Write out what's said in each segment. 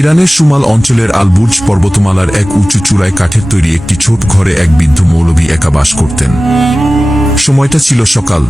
ইরানের সুমাল অঞ্চলের আলবুর্জ পর্বতমালার এক উঁচু চূড়ায় কাঠের তৈরি একটি ছোট ঘরে এক বৃদ্ধ মৌলবী একা বাস করতেন। সময়টা ছিল সকাল।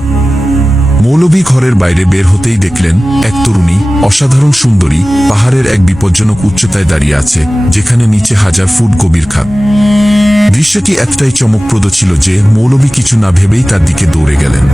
মৌলবী ঘরের বাইরে বের হতেই দেখলেন এক তরুণী অসাধারণ সুন্দরী পাহাড়ের এক বিপজ্জনক উচ্চতায় দাঁড়িয়ে আছে, যেখানে নিচে হাজার ফুট গভীর খাত দৃশ্যটি এতটাই চমকপ্রদ ছিল যে মৌলবী কিছু না ভেবেই তার দিকে দৌড়ে গেলেন।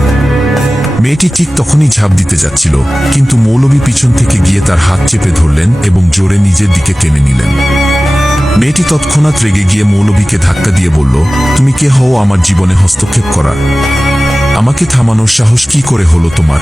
মেয়েটি ঠিক তখনই ঝাঁপ দিতে যাচ্ছিল, কিন্তু মৌলবী পিছন থেকে গিয়ে তার হাত চেপে ধরলেন এবং জোরে নিজের দিকে টেনে নিলেন। মেয়েটি তৎক্ষণাৎ রেগে গিয়ে মৌলবীকে ধাক্কা দিয়ে বলল, তুমি কে হও আমার জীবনে হস্তক্ষেপ করার? আমাকে থামানোর সাহস কি করে হলো তোমার?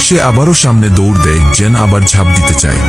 সে আবারও সামনে দৌড় দেয়, যেন আবার ঝাঁপ দিতে চায়।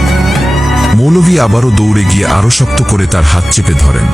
মৌলভী আবারও দৌড়ে গিয়ে আরও শক্ত করে তার হাত চেপে ধরেন।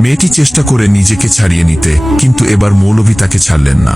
মেয়েটি চেষ্টা করে নিজেকে ছাড়িয়ে নিতে, কিন্তু এবার মৌলভী তাকে ছাড়লেন না।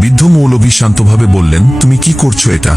বৃদ্ধ মৌলভী শান্তভাবে বললেন, তুমি কি করছ এটা?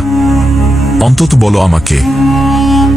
অন্তত বলো আমাকে।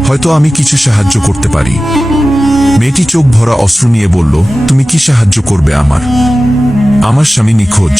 হয়তো আমি কিছু সাহায্য করতে পারি। মেয়েটি চোখ ভরা অশ্রু নিয়ে বলল, তুমি কি সাহায্য করবে আমার? আমার স্বামী নিখোঁজ,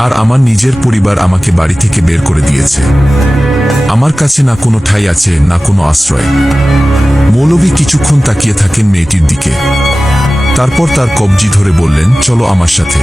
আর আমার নিজের পরিবার আমাকে বাড়ি থেকে বের করে দিয়েছে। আমার কাছে না কোনো ঠাই আছে, না কোনো আশ্রয়। মৌলভী কিছুক্ষণ তাকিয়ে থাকেন মেয়েটির দিকে। তারপর তার কবজি ধরে বললেন, চলো আমার সাথে।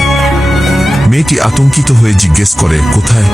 মেয়েটি আতঙ্কিত হয়ে জিজ্ঞেস করে, কোথায়?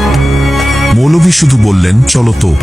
মৌলভী শুধু বললেন, চলো তো।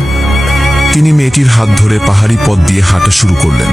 তিনি মেয়েটির হাত ধরে পাহাড়ি পথ দিয়ে হাঁটা শুরু করলেন।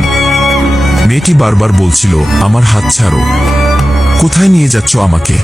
মেয়েটি বারবার বলছিল, আমার হাত ছাড়ো। কোথায় নিয়ে যাচ্ছ আমাকে?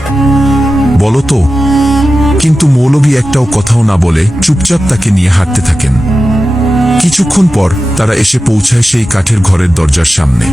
বলো তো। কিন্তু মৌলবী একটাও কথাও না বলে চুপচাপ তাকে নিয়ে হাঁটতে থাকেন। কিছুক্ষণ পর তারা এসে পৌঁছায় সেই কাঠের ঘরের দরজার সামনে।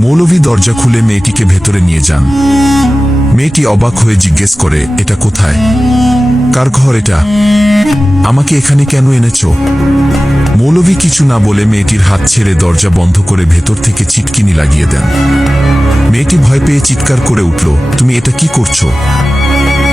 মৌলভী দরজা খুলে মেয়েটিকে ভেতরে নিয়ে যান। মেয়েটি অবাক হয়ে জিজ্ঞেস করে, এটা কোথায়? কার ঘর এটা? আমাকে এখানে কেন এনেছো? মৌলভী কিছু না বলে মেয়েটির হাত ছেড়ে দরজা বন্ধ করে ভেতর থেকে চিটকিনি লাগিয়ে দেন। মেয়েটি ভয় পেয়ে চিৎকার করে উঠল, তুমি এটা কি করছ?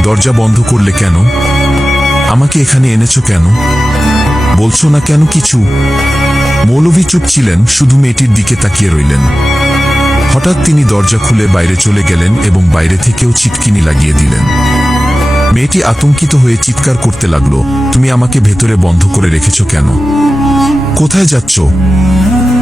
দরজা বন্ধ করলে কেন? আমাকে এখানে এনেছো কেন? বলছো না কেন কিছু? মৌলভী চুপ ছিলেন, শুধু মেয়েটির দিকে তাকিয়ে রইলেন। হঠাৎ তিনি দরজা খুলে বাইরে চলে গেলেন এবং বাইরে থেকেও চিটকিনি লাগিয়ে দিলেন। মেয়েটি আতঙ্কিত হয়ে চিৎকার করতে লাগল, তুমি আমাকে ভেতরে বন্ধ করে রেখেছ কেন? কোথায় যাচ্ছ?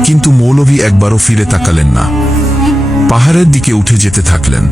কিন্তু মৌলভী একবারও ফিরে তাকালেন না। পাহাড়ের দিকে উঠে যেতে থাকলেন।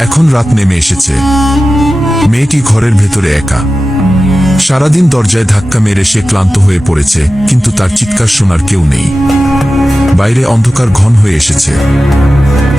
এখন রাত নেমে এসেছে। মেয়েটি ঘরের ভেতরে একা। সারাদিন দরজায় ধাক্কা মেরে সে ক্লান্ত হয়ে পড়েছে, কিন্তু তার চিৎকার শোনার কেউ নেই। বাইরে অন্ধকার ঘন হয়ে এসেছে।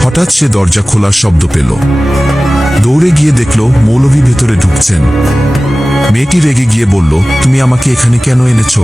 হঠাৎ সে দরজা খোলার শব্দ পেল। দৌড়ে গিয়ে দেখল মৌলভী ভেতরে ঢুকছেন। মেয়েটি রেগে গিয়ে বলল, তুমি আমাকে এখানে কেন এনেছ?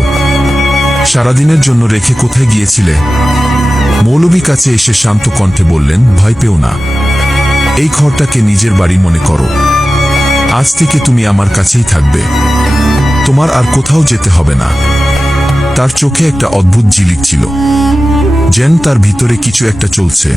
সারাদিনের জন্য রেখে কোথায় গিয়েছিলে? মৌলভী কাছে এসে শান্ত কণ্ঠে বললেন, ভয় পেও না। এই ঘরটাকে নিজের বাড়ি মনে করো। আজ থেকে তুমি আমার কাছেই থাকবে। তোমার আর কোথাও যেতে হবে না। তার চোখে একটা অদ্ভুত জিলিক ছিল। যেন তার ভিতরে কিছু একটা চলছে।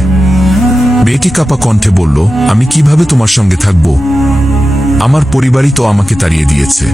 মেয়েটি কাপা কণ্ঠে বলল, আমি কীভাবে তোমার সঙ্গে থাকব? আমার পরিবারই তো আমাকে তাড়িয়ে দিয়েছে।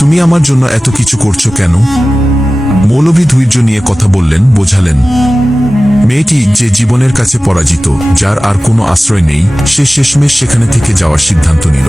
তুমি আমার জন্য এত কিছু করছ কেন? মৌলভী ধৈর্য নিয়ে কথা বললেন, বোঝালেন, মেয়েটি যে জীবনের কাছে পরাজিত, যার আর কোনো আশ্রয় নেই, সে শেষমেশ সেখানে থেকে যাওয়ার সিদ্ধান্ত নিল।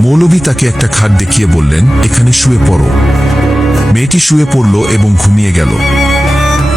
মৌলভী তাকে একটা খাট দেখিয়ে বললেন, এখানে শুয়ে পড়ো। মেয়েটি শুয়ে পড়ল এবং ঘুমিয়ে গেল।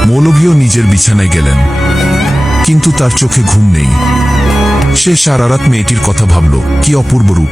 মৌলভীও নিজের বিছানায় গেলেন। কিন্তু তার চোখে ঘুম নেই। সে সারারাত মেয়েটির কথা ভাবল, কি অপূর্ব রূপ।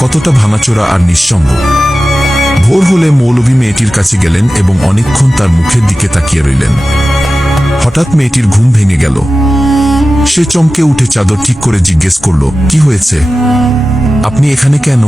কতটা ভাঙাচোরা আর নিঃসঙ্গ। ভোর হলে মৌলভী মেয়েটির কাছে গেলেন এবং অনেকক্ষণ তার মুখের দিকে তাকিয়ে রইলেন। হঠাৎ মেয়েটির ঘুম ভেঙে গেল। সে চমকে উঠে চাদর ঠিক করে জিজ্ঞেস করল, কি হয়েছে? আপনি এখানে কেন?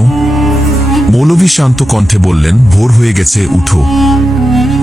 মৌলভী শান্ত কণ্ঠে বললেন, ভোর হয়ে গেছে, উঠো।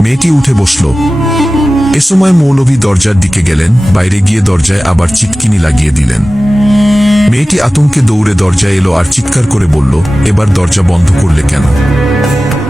মেয়েটি উঠে বসল। এ সময় মৌলভী দরজার দিকে গেলেন, বাইরে গিয়ে দরজায় আবার চিটকিনি লাগিয়ে দিলেন। মেয়েটি আতঙ্কে দৌড়ে দরজায় এলো আর চিৎকার করে বলল, এবার দরজা বন্ধ করলে কেন?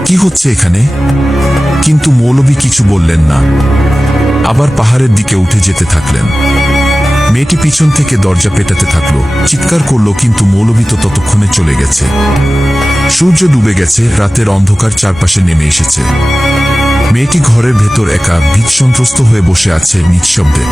কি হচ্ছে এখানে? কিন্তু মৌলভী কিছু বললেন না। আবার পাহাড়ের দিকে উঠে যেতে থাকলেন। মেয়েটি পিছন থেকে দরজা পেটাতে থাকল, চিৎকার করল, কিন্তু মৌলভী তো ততক্ষণে চলে গেছে। সূর্য ডুবে গেছে, রাতের অন্ধকার চারপাশে নেমে এসেছে। মেয়েটি ঘরের ভেতর একা ভীত সন্ত্রস্ত হয়ে বসে আছে নিঃশব্দে।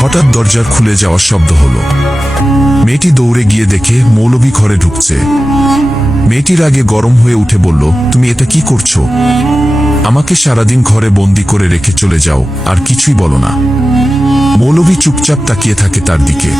হঠাৎ দরজার খুলে যাওয়ার শব্দ হলো। মেয়েটি দৌড়ে গিয়ে দেখে মৌলভী ঘরে ঢুকছে। মেয়েটির আগে গরম হয়ে উঠে বলল, তুমি এটা কি করছ? আমাকে সারাদিন ঘরে বন্দি করে রেখে চলে যাও, আর কিছুই বলো না। মৌলভী চুপচাপ তাকিয়ে থাকে তার দিকে।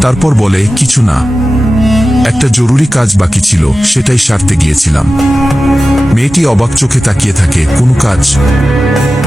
তারপর বলে, কিছু না একটা জরুরি কাজ বাকি ছিল, সেটাই সারতে গিয়েছিলাম। মেয়েটি অবাক চোখে তাকিয়ে থাকে, কোনো কাজ?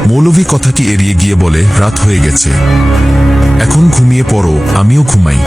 মৌলভী কথাটি এড়িয়ে গিয়ে বলে, রাত হয়ে গেছে। এখন ঘুমিয়ে পড়ো, আমিও ঘুমাই।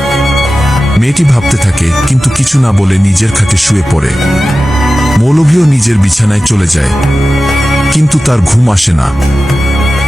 মেয়েটি ভাবতে থাকে, কিন্তু কিছু না বলে নিজের খাটে শুয়ে পড়ে। মৌলভীও নিজের বিছানায় চলে যায়। কিন্তু তার ঘুম আসে না।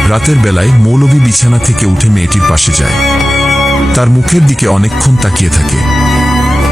রাতের বেলায় মৌলভী বিছানা থেকে উঠে মেয়েটির পাশে যায়। তার মুখের দিকে অনেকক্ষণ তাকিয়ে থাকে।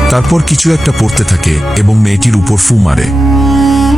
তারপর কিছু একটা পড়তে থাকে এবং মেয়েটির উপর ফু মারে।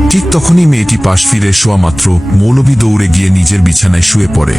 ঠিক তখনই মেয়েটি পাশ ফিরে শোয়া মাত্র মৌলভী দৌড়ে গিয়ে নিজের বিছানায় শুয়ে পড়ে।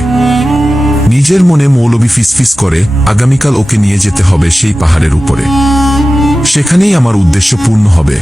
নিজের মনে মৌলভী ফিসফিস করে, আগামীকাল ওকে নিয়ে যেতে হবে সেই পাহাড়ের উপরে। সেখানেই আমার উদ্দেশ্য পূর্ণ হবে।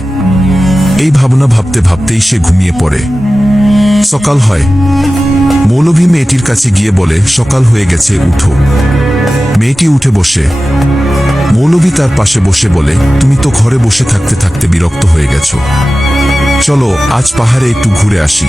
এই ভাবনা ভাবতে ভাবতেই সে ঘুমিয়ে পড়ে। সকাল হয়। মৌলভী মেয়েটির কাছে গিয়ে বলে, সকাল হয়ে গেছে, উঠো। মেয়েটি উঠে বসে। মৌলভী তার পাশে বসে বলে, তুমি তো ঘরে বসে থাকতে থাকতে বিরক্ত হয়ে গেছো। চলো, আজ পাহাড়ে একটু ঘুরে আসি।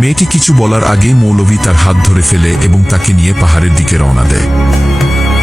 মেয়েটি কিছু বলার আগেই মৌলভী তার হাত ধরে ফেলে এবং তাকে নিয়ে পাহাড়ের দিকে রওনা দেয়।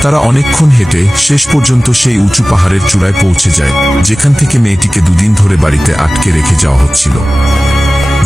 তারা অনেকক্ষণ হেঁটে শেষ পর্যন্ত সেই উঁচু পাহাড়ের চূড়ায় পৌঁছে যায়, যেখান থেকে মেয়েটিকে দুদিন ধরে বাড়িতে আটকে রেখে যাওয়া হচ্ছিল।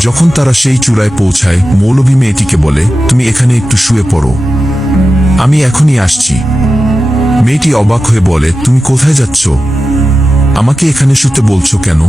যখন তারা সেই চূড়ায় পৌঁছায়, মৌলভী মেয়েটিকে বলে, তুমি এখানে একটু শুয়ে পড়ো। আমি এখনই আসছি। মেয়েটি অবাক হয়ে বলে, তুমি কোথায় যাচ্ছ? আমাকে এখানে শুতে বলছো কেন?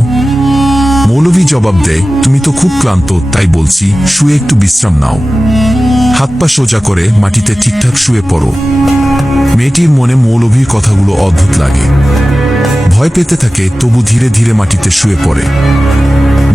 মৌলভী জবাব দেয়, তুমি তো খুব ক্লান্ত, তাই বলছি, শুয়ে একটু বিশ্রাম নাও। হাত পা সোজা করে মাটিতে ঠিকঠাক শুয়ে পড়ো। মেয়েটির মনে মৌলভীর কথাগুলো অদ্ভুত লাগে। ভয় পেতে থাকে, তবু ধীরে ধীরে মাটিতে শুয়ে পড়ে।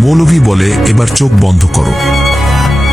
মৌলভী বলে, এবার চোখ বন্ধ করো।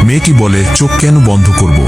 মেয়েটি বলে, চোখ কেন বন্ধ করব?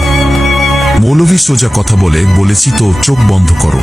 মৌলভী সোজা কথা বলে বলেছি, তো চোখ বন্ধ করো।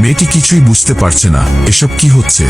মেয়েটি কিছুই বুঝতে পারছে না, এসব কি হচ্ছে?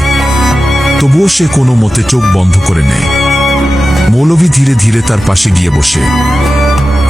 তবুও সে কোনো মতে চোখ বন্ধ করে নেয়। মৌলভী ধীরে ধীরে তার পাশে গিয়ে বসে।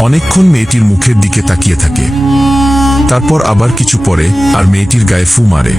অনেকক্ষণ মেয়েটির মুখের দিকে তাকিয়ে থাকে। তারপর আবার কিছু পরে আর মেয়েটির গায়ে ফু মারে।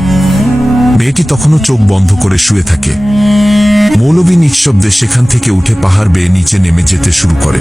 মেয়েটি তখনও চোখ বন্ধ করে শুয়ে থাকে। মৌলভী নিঃশব্দে সেখান থেকে উঠে পাহাড় বেয়ে নিচে নেমে যেতে শুরু করে।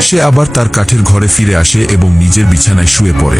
সে আবার তার কাঠের ঘরে ফিরে আসে এবং নিজের বিছানায় শুয়ে পড়ে।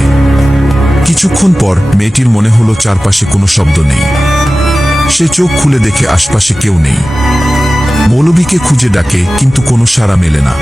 কিছুক্ষণ পর মেয়েটির মনে হলো চারপাশে কোনো শব্দ নেই। সে চোখ খুলে দেখে আশপাশে কেউ নেই। মৌলভীকে খুঁজে ডাকে, কিন্তু কোনো সাড়া মেলে না।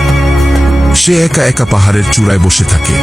সে একা একা পাহাড়ের চূড়ায় বসে থাকে।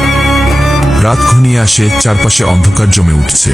রাত ঘনিয়ে আসে, চারপাশে অন্ধকার জমে উঠছে।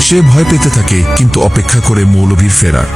সে ভয় পেতে থাকে, কিন্তু অপেক্ষা করে মৌলভীর ফেরার।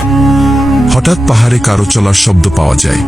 হঠাৎ পাহাড়ে কারও চলার শব্দ পাওয়া যায়।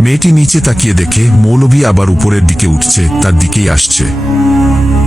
মেয়েটি নিচে তাকিয়ে দেখে মৌলভী আবার উপরের দিকে উঠছে, তার দিকেই আসছে।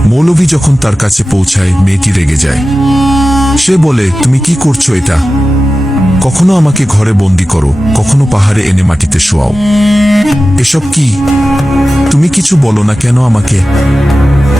মৌলভী যখন তার কাছে পৌঁছায়, মেয়েটি রেগে যায়। সে বলে, তুমি কি করছ এটা? কখনো আমাকে ঘরে বন্দি করো, কখনো পাহাড়ে এনে মাটিতে শোয়াও। এসব কি? তুমি কিছু বলো না কেন আমাকে?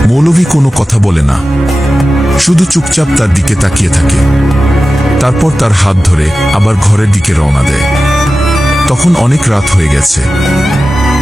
মৌলভী কোনো কথা বলে না। শুধু চুপচাপ তার দিকে তাকিয়ে থাকে। তারপর তার হাত ধরে আবার ঘরের দিকে রওনা দেয়। তখন অনেক রাত হয়ে গেছে।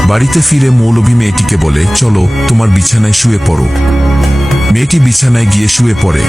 বাড়িতে ফিরে মৌলভী মেয়েটিকে বলে, চলো, তোমার বিছানায় শুয়ে পড়ো। মেয়েটি বিছানায় গিয়ে শুয়ে পড়ে।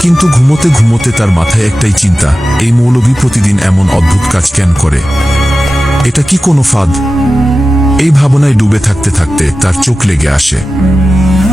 কিন্তু ঘুমোতে ঘুমোতে তার মাথায় একটাই চিন্তা, এই মৌলভী প্রতিদিন এমন অদ্ভুত কাজ কেন করে? এটা কি কোনো ফাঁদ? এই ভাবনায় ডুবে থাকতে থাকতে তার চোখ লেগে আসে।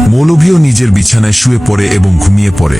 মৌলভীও নিজের বিছানায় শুয়ে পড়ে এবং ঘুমিয়ে পড়ে।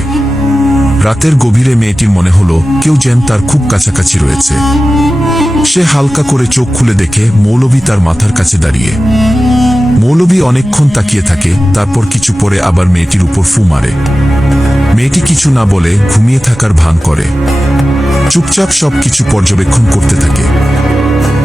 রাতের গভীরে মেয়েটির মনে হলো, কেউ যেন তার খুব কাছাকাছি রয়েছে। সে হালকা করে চোখ খুলে দেখে মৌলভী তার মাথার কাছে দাঁড়িয়ে। মৌলভী অনেকক্ষণ তাকিয়ে থাকে, তারপর কিছু পরে আবার মেয়েটির উপর ফু মারে। মেয়েটি কিছু না বলে ঘুমিয়ে থাকার ভান করে। চুপচাপ সব কিছু পর্যবেক্ষণ করতে থাকে।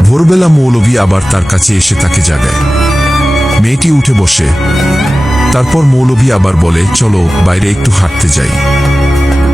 ভোরবেলা মৌলভী আবার তার কাছে এসে তাকে জাগায়। মেয়েটি উঠে বসে তারপর মৌলভী আবার বলে, চলো বাইরে একটু হাঁটতে যাই।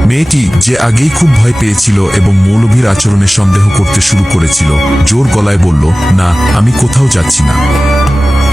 মেয়েটি যে আগেই খুব ভয় পেয়েছিল এবং মৌলভীর আচরণে সন্দেহ করতে শুরু করেছিল, জোর গলায় বলল, না, আমি কোথাও যাচ্ছি না।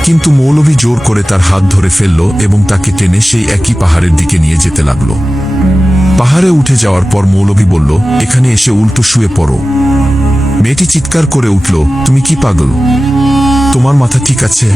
কিন্তু মৌলভী জোর করে তার হাত ধরে ফেলল এবং তাকে টেনে সেই একই পাহাড়ের দিকে নিয়ে যেতে লাগল। পাহাড়ে উঠে যাওয়ার পর মৌলভী বলল, এখানে এসে উল্টো শুয়ে পড়ো। মেয়েটি চিৎকার করে উঠল, তুমি কি পাগল? তোমার মাথা ঠিক আছে?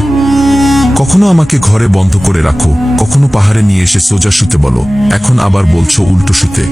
কখনো আমাকে ঘরে বন্ধ করে রাখো, কখনো পাহাড়ে নিয়ে এসে সোজা শুতে বলো, এখন আবার বলছো উল্টো শুতে।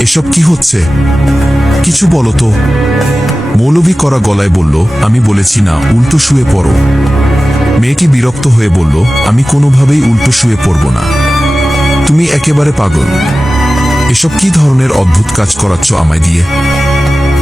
এসব কি হচ্ছে? কিছু বলো তো। মৌলবি করা গলায় বলল, আমি বলেছি না, উল্টো শুয়ে পড়ো। মেয়েটি বিরক্ত হয়ে বলল, আমি কোনোভাবেই উল্টো শুয়ে পড়ব না। তুমি একেবারে পাগল। এসব কি ধরনের অদ্ভুত কাজ করাচ্ছ আমায় দিয়ে?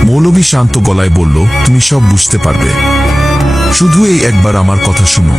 মৌলবী শান্ত গলায় বলল, তুমি সব বুঝতে পারবে। শুধু এই একবার আমার কথা শুনো।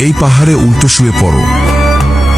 এই পাহাড়ে উল্টো শুয়ে পড়ো।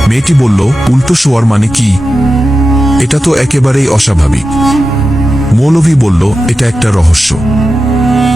মেয়েটি বলল, উল্টো শোয়ার মানে কি? এটা তো একেবারেই অস্বাভাবিক। মৌলভী বলল, এটা একটা রহস্য,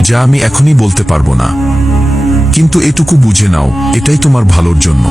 যা আমি এখনই বলতে পারব না। কিন্তু এটুকু বুঝে নাও, এটাই তোমার ভালোর জন্য।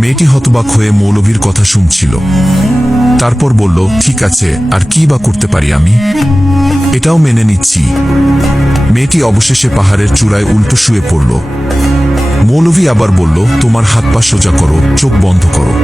মেয়েটি হতবাক হয়ে মৌলভীর কথা শুনছিল। তারপর বলল, ঠিক আছে, আর কি বা করতে পারি আমি? এটাও মেনে নিচ্ছি। মেয়েটি অবশেষে পাহাড়ের চূড়ায় উল্টো শুয়ে পড়ল। মৌলভী আবার বলল, তোমার হাত পা সোজা করো, চোখ বন্ধ করো।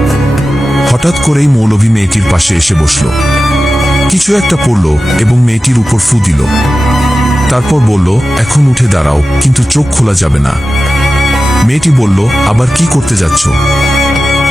হঠাৎ করেই মৌলভী মেয়েটির পাশে এসে বসল। কিছু একটা পড়ল এবং মেয়েটির উপর ফু দিল। তারপর বলল, এখন উঠে দাঁড়াও, কিন্তু চোখ খোলা যাবে না। মেয়েটি বলল, আবার কি করতে যাচ্ছ?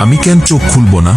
আমি কেন চোখ খুলব না?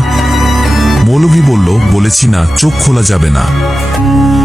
মৌলভী বলল, বলেছি না, চোখ খোলা যাবে না।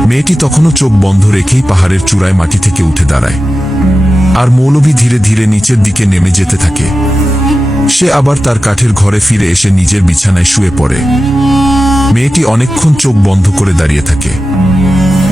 মেয়েটি তখনও চোখ বন্ধ রেখেই পাহাড়ের চূড়ায় মাটি থেকে উঠে দাঁড়ায়। আর মৌলভী ধীরে ধীরে নিচের দিকে নেমে যেতে থাকে। সে আবার তার কাঠের ঘরে ফিরে এসে নিজের বিছানায় শুয়ে পড়ে। মেয়েটি অনেকক্ষণ চোখ বন্ধ করে দাঁড়িয়ে থাকে।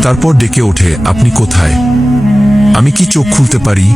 তারপর ডেকে ওঠে, আপনি কোথায়? আমি কি চোখ খুলতে পারি?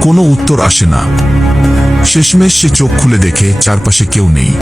কোনো উত্তর আসে না। শেষমেশ সে চোখ খুলে দেখে চারপাশে কেউ নেই।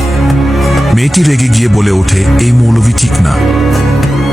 মেয়েটি রেগে গিয়ে বলে ওঠে, এই মৌলভী ঠিক না।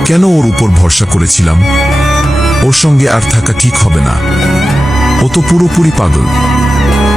কেন ওর উপর ভরসা করেছিলাম? ওর সঙ্গে আর থাকা ঠিক হবে না। ও তো পুরোপুরি পাগল।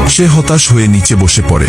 সে হতাশ হয়ে নিচে বসে পড়ে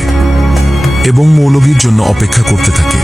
এবং মৌলভীর জন্য অপেক্ষা করতে থাকে।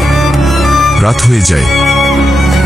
রাত হয়ে যায়।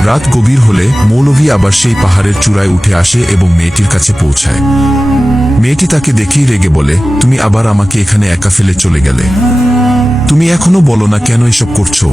রাত গভীর হলে মৌলভী আবার সেই পাহাড়ের চূড়ায় উঠে আসে এবং মেয়েটির কাছে পৌঁছায়। মেয়েটি তাকে দেখেই রেগে বলে, তুমি আবার আমাকে এখানে একা ফেলে চলে গেলে। তুমি এখনও বলো না কেন এসব করছ?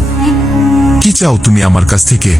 কি চাও তুমি আমার কাছ থেকে?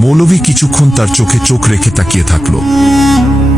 মৌলভী কিছুক্ষণ তার চোখে চোখ রেখে তাকিয়ে থাকল।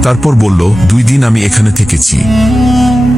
তারপর বলল, দুই দিন আমি এখানে থেকেছি।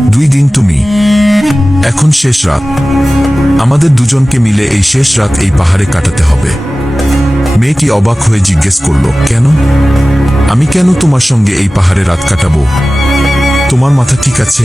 দুই দিন তুমি। এখন শেষ রাত। আমাদের দুজনকে মিলে এই শেষ রাত এই পাহাড়ে কাটাতে হবে। মেয়েটি অবাক হয়ে জিজ্ঞেস করল, কেন? আমি কেন তোমার সঙ্গে এই পাহাড়ে রাত কাটাবো? তোমার মাথা ঠিক আছে?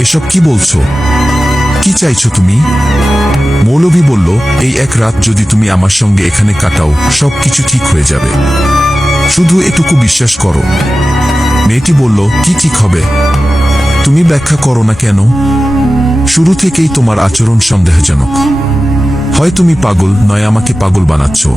এসব কি বলছো? কি চাইছো তুমি? মৌলভী বলল, এই এক রাত যদি তুমি আমার সঙ্গে এখানে কাটাও, সব কিছু ঠিক হয়ে যাবে। শুধু এটুকু বিশ্বাস করো। মেয়েটি বলল, কি ঠিক হবে? তুমি ব্যাখ্যা করো না কেন? শুরু থেকেই তোমার আচরণ সন্দেহজনক। হয় তুমি পাগল, নয় আমাকে পাগল বানাচ্ছ।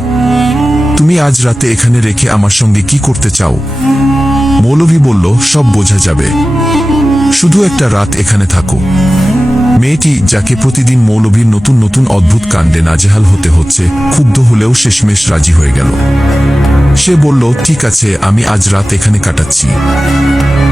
তুমি আজ রাতে এখানে রেখে আমার সঙ্গে কি করতে চাও? মৌলভী বলল, সব বোঝা যাবে। শুধু একটা রাত এখানে থাকো। মেয়েটি, যাকে প্রতিদিন মৌলভীর নতুন নতুন অদ্ভুত কাণ্ডে নাজেহাল হতে হচ্ছে, ক্ষুব্ধ হলেও শেষমেশ রাজি হয়ে গেল। সে বলল, ঠিক আছে, আমি আজ রাত এখানে কাটাচ্ছি।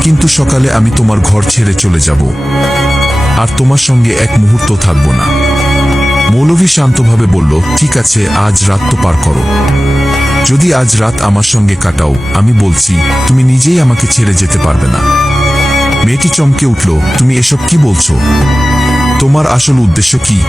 কিন্তু সকালে আমি তোমার ঘর ছেড়ে চলে যাব। আর তোমার সঙ্গে এক মুহূর্ত থাকব না। মৌলভী শান্তভাবে বলল, ঠিক আছে, আজ রাত তো পার করো। যদি আজ রাত আমার সঙ্গে কাটাও, আমি বলছি, তুমি নিজেই আমাকে ছেড়ে যেতে পারবে না। মেয়েটি চমকে উঠল, তুমি এসব কি বলছো? তোমার আসল উদ্দেশ্য কি?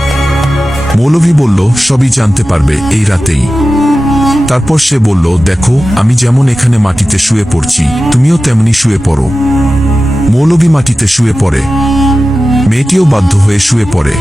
মৌলভী বলল, সবই জানতে পারবে, এই রাতেই। তারপর সে বলল, দেখো, আমি যেমন এখানে মাটিতে শুয়ে পড়ছি, তুমিও তেমনি শুয়ে পড়ো। মৌলভী মাটিতে শুয়ে পড়ে। মেয়েটিও বাধ্য হয়ে শুয়ে পড়ে।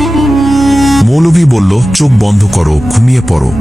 মৌলভী বলল, চোখ বন্ধ করো, ঘুমিয়ে পড়ো।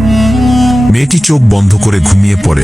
মেয়েটি চোখ বন্ধ করে ঘুমিয়ে পড়ে।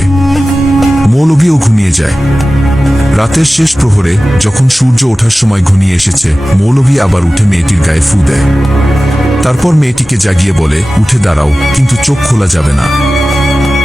মৌলভীও ঘুমিয়ে যায়। রাতের শেষ প্রহরে, যখন সূর্য ওঠার সময় ঘনিয়ে এসেছে, মৌলভী আবার উঠে মেয়েটির গায়ে ফু দেয়। তারপর মেয়েটিকে জাগিয়ে বলে, উঠে দাঁড়াও, কিন্তু চোখ খোলা যাবে না।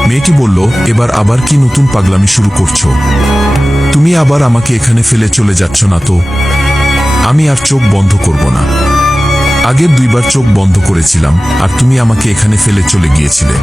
মেয়েটি বলল, এবার আবার কি নতুন পাগলামি শুরু করছ? তুমি আবার আমাকে এখানে ফেলে চলে যাচ্ছ না তো? আমি আর চোখ বন্ধ করব না। আগের দুইবার চোখ বন্ধ করেছিলাম, আর তুমি আমাকে এখানে ফেলে চলে গিয়েছিলে।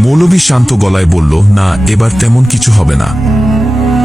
মৌলবী শান্ত গলায় বলল, না, এবার তেমন কিছু হবে না।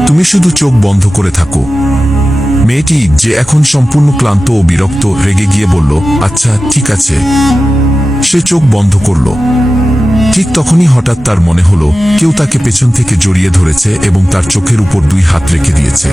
তুমি শুধু চোখ বন্ধ করে থাকো। মেয়েটি, যে এখন সম্পূর্ণ ক্লান্ত ও বিরক্ত, রেগে গিয়ে বলল আচ্ছা ঠিক আছে। সে চোখ বন্ধ করল। ঠিক তখনই হঠাৎ তার মনে হলো, কেউ তাকে পেছন থেকে জড়িয়ে ধরেছে এবং তার চোখের উপর দুই হাত রেখে দিয়েছে।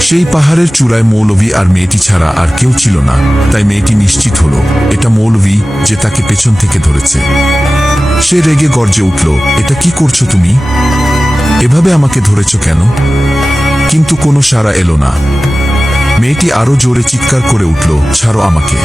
সেই পাহাড়ের চূড়ায় মৌলভী আর মেয়েটি ছাড়া আর কেউ ছিল না, তাই মেয়েটি নিশ্চিত হলো, এটা মৌলভী যে তাকে পেছন থেকে ধরেছে। সে রেগে গর্জে উঠল, এটা কি করছ তুমি? এভাবে আমাকে ধরেছ কেন? কিন্তু কোনো সাড়া এলো না। মেয়েটি আরও জোরে চিৎকার করে উঠল, ছাড়ো আমাকে।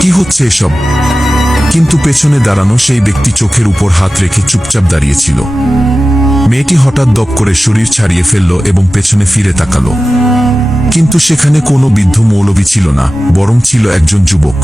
কি হচ্ছে এসব? কিন্তু পেছনে দাঁড়ানো সেই ব্যক্তি চোখের উপর হাত রেখে চুপচাপ দাঁড়িয়েছিল। মেয়েটি হঠাৎ দপ করে শরীর ছাড়িয়ে ফেলল এবং পেছনে ফিরে তাকালো। কিন্তু সেখানে কোনো বৃদ্ধ মৌলবী ছিল না, বরং ছিল একজন যুবক।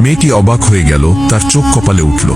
মেয়েটি অবাক হয়ে গেল, তার চোখ কপালে উঠল।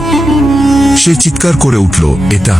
সে চিৎকার করে উঠল, এটা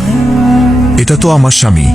এটা তো আমার স্বামী।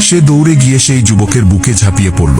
সে দৌড়ে গিয়ে সেই যুবকের বুকে ঝাঁপিয়ে পড়ল।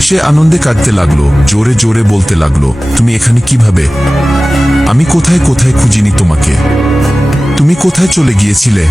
সে আনন্দে কাটতে লাগল, জোরে জোরে বলতে লাগল, তুমি এখানে কীভাবে? আমি কোথায় কোথায় খুঁজিনি তোমাকে। তুমি কোথায় চলে গিয়েছিলে,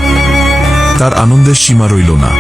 তার আনন্দের সীমা রইল না।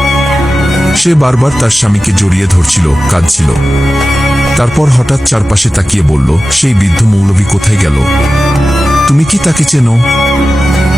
সে বারবার তার স্বামীকে জড়িয়ে ধরছিল, কাঁদছিল। তারপর হঠাৎ চারপাশে তাকিয়ে বলল, সেই বৃদ্ধ মৌলবী কোথায় গেল? তুমি কি তাকে চেনো?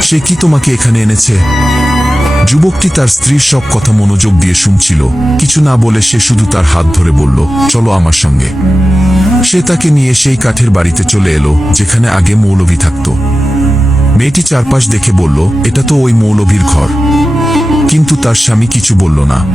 সে কি তোমাকে এখানে এনেছে? যুবকটি তার স্ত্রীর সব কথা মনোযোগ দিয়ে শুনছিল। কিছু না বলে সে শুধু তার হাত ধরে বলল, চলো আমার সঙ্গে। সে তাকে নিয়ে সেই কাঠের বাড়িতে চলে এলো, যেখানে আগে মৌলভী থাকত। মেয়েটি চারপাশ দেখে বলল, এটা তো ওই মৌলভীর ঘর। কিন্তু তার স্বামী কিছু বলল না।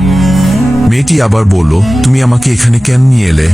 মেয়েটি আবার বলল, তুমি আমাকে এখানে কেন নিয়ে এলে?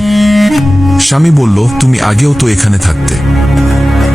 স্বামী বলল, তুমি আগেও তো এখানে থাকতে।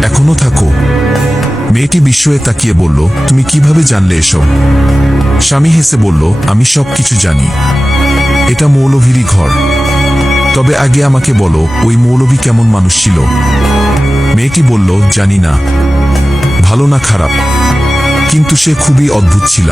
এখনও থাকো। মেয়েটি বিস্ময়ে তাকিয়ে বলল, তুমি কীভাবে জানলে এসব? স্বামী হেসে বলল, আমি সব কিছু জানি। এটা মৌলভীরই ঘর। তবে আগে আমাকে বলো, ওই মৌলভী কেমন মানুষ ছিল? মেয়েটি বলল, জানি না। ভালো না খারাপ। কিন্তু সে খুবই অদ্ভুত ছিল।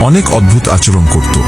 অনেক অদ্ভুত আচরণ করত।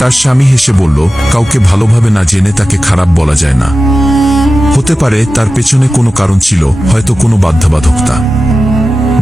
তার স্বামী হেসে বলল, কাউকে ভালোভাবে না জেনে তাকে খারাপ বলা যায় না। হতে পারে তার পেছনে কোনো কারণ ছিল, হয়তো কোনো বাধ্যবাধকতা।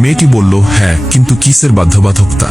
মেয়েটি বলল হ্যাঁ কিন্তু কিসের বাধ্যবাধকতা?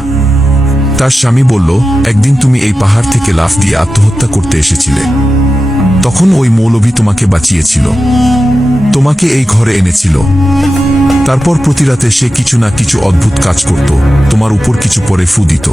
তার স্বামী বলল, একদিন তুমি এই পাহাড় থেকে লাফ দিয়ে আত্মহত্যা করতে এসেছিলে। তখন ওই মৌলভী তোমাকে বাঁচিয়েছিল। তোমাকে এই ঘরে এনেছিল। তারপর প্রতি রাতে সে কিছু না কিছু অদ্ভুত কাজ করত। তোমার উপর কিছু পরে ফু দিত।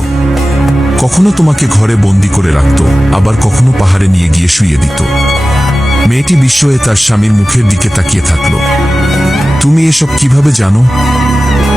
কখনো তোমাকে ঘরে বন্দি করে রাখত, আবার কখনো পাহাড়ে নিয়ে গিয়ে শুয়ে দিত। মেয়েটি বিস্ময়ে তার স্বামীর মুখের দিকে তাকিয়ে থাকল। তুমি এসব কীভাবে জানো?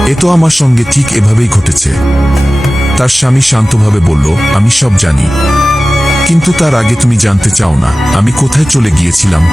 এ তো আমার সঙ্গে ঠিক এভাবেই ঘটেছে। তার স্বামী শান্তভাবে বলল, আমি সব জানি। কিন্তু তার আগে তুমি জানতে চাও না, আমি কোথায় চলে গিয়েছিলাম?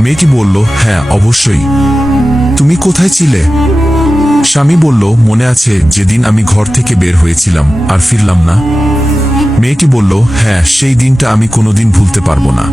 মেয়েটি বলল হ্যাঁ অবশ্যই। তুমি কোথায় ছিলে? স্বামী বলল, মনে আছে, যেদিন আমি ঘর থেকে বের হয়েছিলাম, আর ফিরলাম না? মেয়েটি বলল হ্যাঁ সেই দিনটা আমি কোনোদিন ভুলতে পারব না।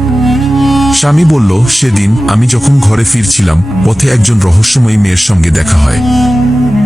স্বামী বলল, সেদিন আমি যখন ঘরে ফিরছিলাম, পথে একজন রহস্যময়ী মেয়ের সঙ্গে দেখা হয়।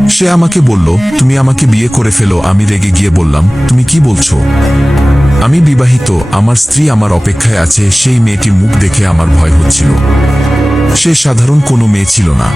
সে আমাকে বলল, তুমি আমাকে বিয়ে করে ফেলো। আমি রেগে গিয়ে বললাম, তুমি কি বলছো? আমি বিবাহিত, আমার স্ত্রী আমার অপেক্ষায় আছে, সেই মেয়েটির মুখ দেখে আমার ভয় হচ্ছিল। সে সাধারণ কোনো মেয়ে ছিল না।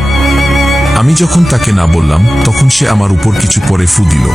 আমি যখন তাকে না বললাম, তখন সে আমার উপর কিছু পরে ফু দিল।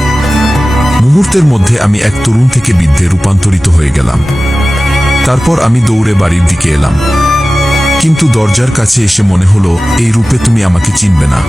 মুহূর্তের মধ্যে আমি এক তরুণ থেকে বৃদ্ধে রূপান্তরিত হয়ে গেলাম। তারপর আমি দৌড়ে বাড়ির দিকে এলাম। কিন্তু দরজার কাছে এসে মনে হলো, এই রূপে তুমি আমাকে চিনবে না।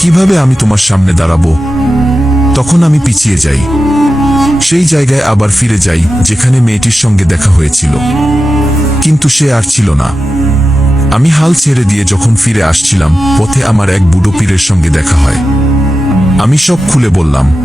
কীভাবে আমি তোমার সামনে দাঁড়াবো? তখন আমি পিছিয়ে যাই। সেই জায়গায় আবার ফিরে যাই, যেখানে মেয়েটির সঙ্গে দেখা হয়েছিল। কিন্তু সে আর ছিল না। আমি হাল ছেড়ে দিয়ে যখন ফিরে আসছিলাম, পথে আমার এক বুড়ো পীরের সঙ্গে দেখা হয়। আমি সব খুলে বললাম।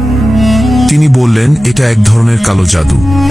তিনি বললেন, এটা এক ধরনের কালো জাদু।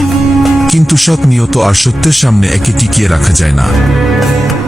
কিন্তু সৎ নিয়ত আর সত্যের সামনে একে টিকিয়ে রাখা যায় না।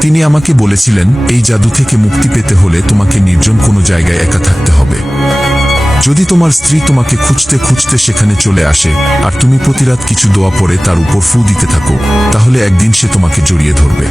তিনি আমাকে বলেছিলেন, এই জাদু থেকে মুক্তি পেতে হলে তোমাকে নির্জন কোনো জায়গায় একা থাকতে হবে। যদি তোমার স্ত্রী তোমাকে খুঁজতে খুঁজতে সেখানে চলে আসে, আর তুমি প্রতিরাত কিছু দোয়া পরে তার উপর ফু দিতে থাকো, তাহলে একদিন সে তোমাকে জড়িয়ে ধরবে।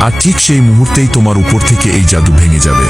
আর ঠিক সেই মুহূর্তেই তোমার উপর থেকে এই জাদু ভেঙে যাবে।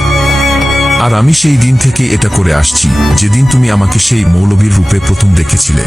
আর আমি সেই দিন থেকে এটা করে আসছি, যেদিন তুমি আমাকে সেই মৌলবীর রূপে প্রথম দেখেছিলে।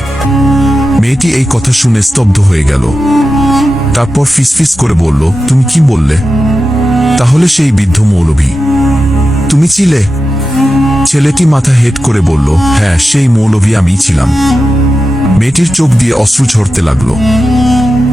মেয়েটি এই কথা শুনে স্তব্ধ হয়ে গেল। তারপর ফিসফিস করে বলল, তুমি কি বললে? তাহলে সেই বৃদ্ধ মৌলভী তুমি ছিলে? ছেলেটি মাথা হেট করে বলল হ্যাঁ সেই মৌলভী আমি ছিলাম। মেয়েটির চোখ দিয়ে অশ্রু ঝরতে লাগল।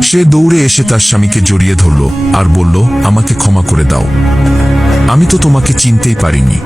সে দৌড়ে এসে তার স্বামীকে জড়িয়ে ধরল আর বলল, আমাকে ক্ষমা করে দাও। আমি তো তোমাকে চিনতেই পারিনি।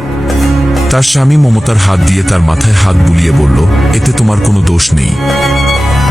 তার স্বামী মমতার হাত দিয়ে তার মাথায় হাত বুলিয়ে বলল, এতে তোমার কোনো দোষ নেই।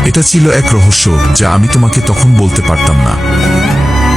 এটা ছিল এক রহস্য যা আমি তোমাকে তখন বলতে পারতাম না।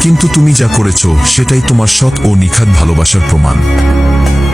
কিন্তু তুমি যা করেছ, সেটাই তোমার সৎ ও নিখাত ভালোবাসার প্রমাণ।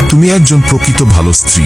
তুমি একজন প্রকৃত ভালো স্ত্রী।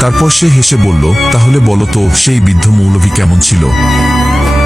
তারপর সে হেসে বলল, তাহলে বলো তো, সেই বৃদ্ধ মৌলভী কেমন ছিল?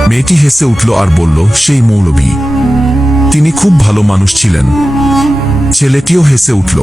মেয়েটি হেসে উঠল আর বলল, সেই মৌলভী। তিনি খুব ভালো মানুষ ছিলেন। ছেলেটিও হেসে উঠল।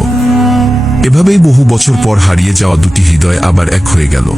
এভাবেই বহু বছর পর হারিয়ে যাওয়া দুটি হৃদয় আবার এক হয়ে গেল।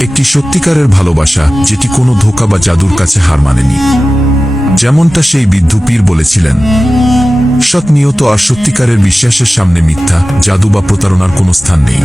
একটি সত্যিকারের ভালোবাসা যেটি কোনো ধোকা বা জাদুর কাছে হার মানেনি। যেমনটা সেই বৃদ্ধ পীর বলেছিলেন, সৎ নিয়ত আর সত্যিকারের বিশ্বাসের সামনে মিথ্যা, জাদু বা প্রতারণার কোনো স্থান নেই।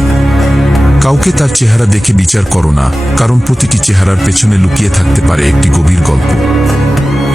কাউকে তার চেহারা দেখে বিচার করো না, কারণ প্রতিটি চেহারার পেছনে লুকিয়ে থাকতে পারে একটি গভীর গল্প।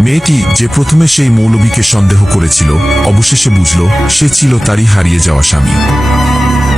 মেয়েটি যে প্রথমে সেই মৌলবীকে সন্দেহ করেছিল, অবশেষে বুঝল সে ছিল তারই হারিয়ে যাওয়া স্বামী।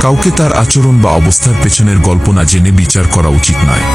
কাউকে তার আচরণ বা অবস্থার পেছনের গল্প না জেনে বিচার করা উচিত নয়।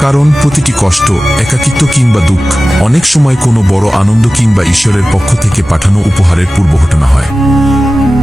কারণ প্রতিটি কষ্ট, একাকিত্ব কিংবা দুঃখ অনেক সময় কোনো বড় আনন্দ কিংবা ঈশ্বরের পক্ষ থেকে পাঠানো উপহারের পূর্ব ঘটনা হয়।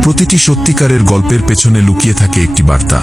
প্রতিটি সত্যিকারের গল্পের পেছনে লুকিয়ে থাকে একটি বার্তা।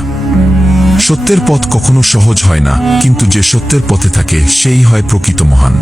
সত্যের পথ কখনো সহজ হয় না, কিন্তু যে সত্যের পথে থাকে, সেই হয় প্রকৃত মহান।